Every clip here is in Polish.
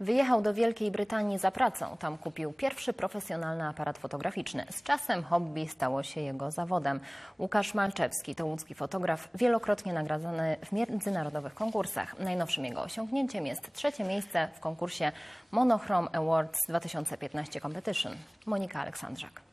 Wyjechał do Wielkiej Brytanii za pracą. Tam kupił pierwszy profesjonalny aparat fotograficzny. Z czasem hobby stało się jego zawodem. Łukasz Malczewski to łódzki fotograf, wielokrotnie nagradzany w międzynarodowych konkursach. Najnowszym jego osiągnięciem jest trzecie miejsce w konkursie Monochrome Awards 2015 Competition. Monika Aleksandrzak.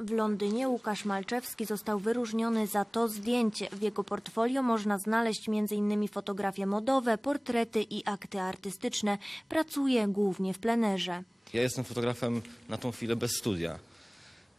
W Londynie Łukasz Malczewski został wyróżniony za to zdjęcie. W jego portfolio można znaleźć m.in. fotografie modowe, portrety i akty artystyczne. Pracuje głównie w plenerze. Ja jestem fotografem na tą chwilę bez studia.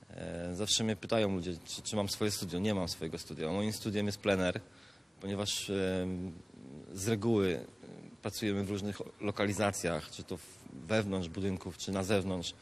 E, Zawsze mnie pytają ludzie, czy, czy mam swoje studio. Nie mam swojego studia. Moim studiem jest plener, ponieważ z reguły pracujemy w różnych lokalizacjach, czy to wewnątrz budynków, czy na zewnątrz.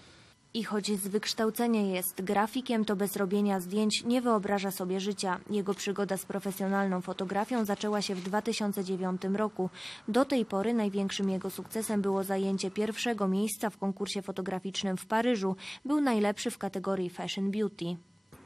I choć z wykształcenia jest grafikiem, to bez robienia zdjęć nie wyobraża sobie życia. Jego przygoda z profesjonalną fotografią zaczęła się w 2009 roku. Do tej pory największym jego sukcesem było zajęcie pierwszego miejsca w konkursie fotograficznym w Paryżu. Był najlepszy w kategorii Fashion Beauty.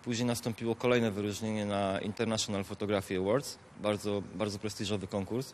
Później nastąpiło kolejne wyróżnienie na International Photography Awards, bardzo, bardzo prestiżowy konkurs.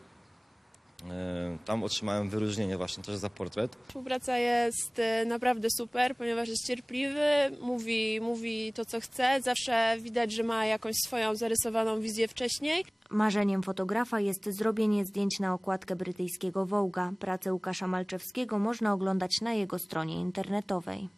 E, Tam otrzymałem wyróżnienie właśnie też za portret. Współpraca jest e, naprawdę super, ponieważ jest cierpliwy, mówi, mówi to, co chce. Zawsze widać, że ma jakąś swoją zarysowaną wizję wcześniej. Marzeniem fotografa jest zrobienie zdjęć na okładkę brytyjskiego Vogue'a. Pracę Łukasza Malczewskiego można oglądać na jego stronie internetowej.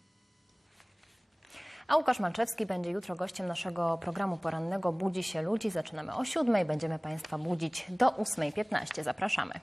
A Łukasz Malczewski będzie jutro gościem naszego programu porannego Budzi się ludzi. Zaczynamy o siódmej. Będziemy Państwa budzić do 8.15. Zapraszamy.